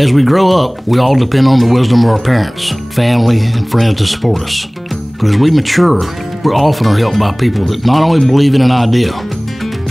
As we grow up, we all depend on the wisdom of our parents, family, and friends to support us. But as we mature, we're often are helped by people that not only believe in an idea,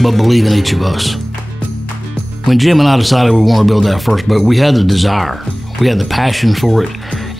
but believe in each of us. When Jim and I decided we wanted to build that first boat, we had the desire, we had the passion for it,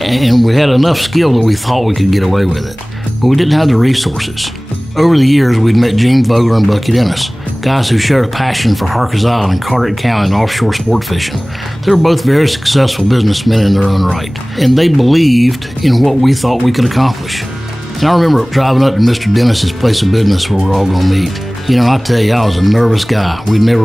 and we had enough skill that we thought we could get away with it. But we didn't have the resources. Over the years, we'd met Gene Vogler and Bucky Dennis, guys who shared a passion for Harkers Island and Carteret County and offshore sport fishing. They were both very successful businessmen in their own right, and they believed in what we thought we could accomplish. And I remember driving up to Mr. Dennis's place of business where we're all going to meet. You know, I tell you, I was a nervous guy. We'd never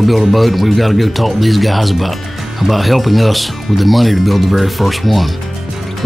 built a boat, and we've got to go talk to these guys about about helping us with the money to build the very first one.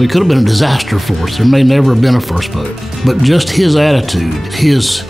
It could have been a disaster for us. There may never have been a first boat. But just his attitude, his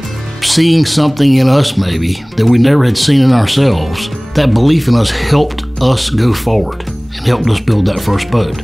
seeing something in us maybe that we never had seen in ourselves, that belief in us helped us go forward and helped us build that first boat.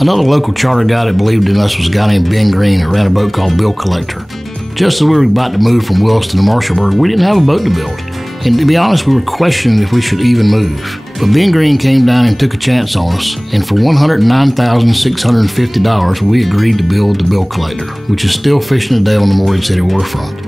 Another local charter guy that believed in us was a guy named Ben Green that ran a boat called Bill Collector. Just as we were about to move from Williston to Marshallburg, we didn't have a boat to build. And to be honest, we were questioning if we should even move. But Ben Green came down and took a chance on us, and for $109,650, we agreed to build the Bill Collector, which is still fishing today on the Morehead City waterfront.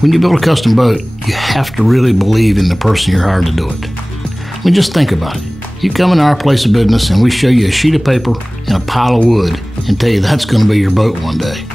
When you build a custom boat, you have to really believe in the person you're hired to do it. I mean, just think about it. You come into our place of business and we show you a sheet of paper and a pile of wood and tell you that's going to be your boat one day.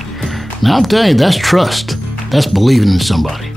Now, I'm telling you, that's trust. That's believing in somebody.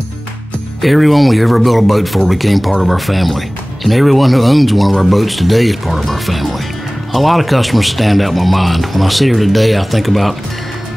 Everyone we ever built a boat for became part of our family, and everyone who owns one of our boats today is part of our family. A lot of customers stand out in my mind. When I sit here today, I think about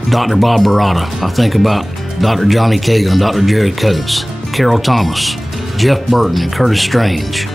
Dr. Bob Barata. I think about Dr. Johnny Kagan, Dr. Jerry Coates, Carol Thomas, Jeff Burton, and Curtis Strange.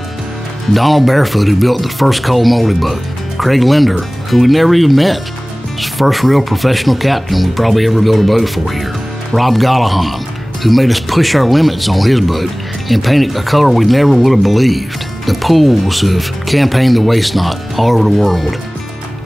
Donald Barefoot, who built the first cold molded boat, Craig Linder, who we never even met, his first real professional captain we probably ever built a boat for here, Rob Gallahan, who made us push our limits on his boat and paint it a color we never would have believed. The pools of Campaign the Waste Knot all over the world.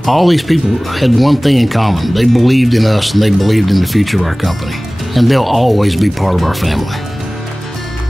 All these people had one thing in common. They believed in us and they believed in the future of our company. And they'll always be part of our family.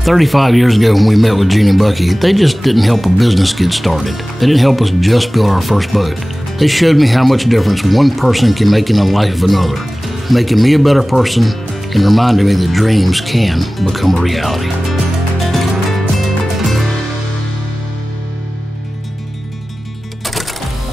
35 years ago when we met with Gene and Bucky, they just didn't help a business get started. They didn't help us just build our first boat. They showed me how much difference one person can make in the life of another, making me a better person and reminding me that dreams can become a reality.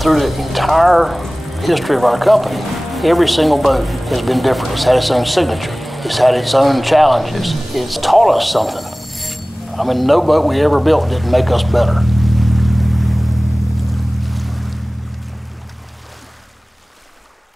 Through the entire history of our company, every single boat has been different. It's had its own signature. It's had its own challenges. It's taught us something. I mean, no boat we ever built didn't make us better.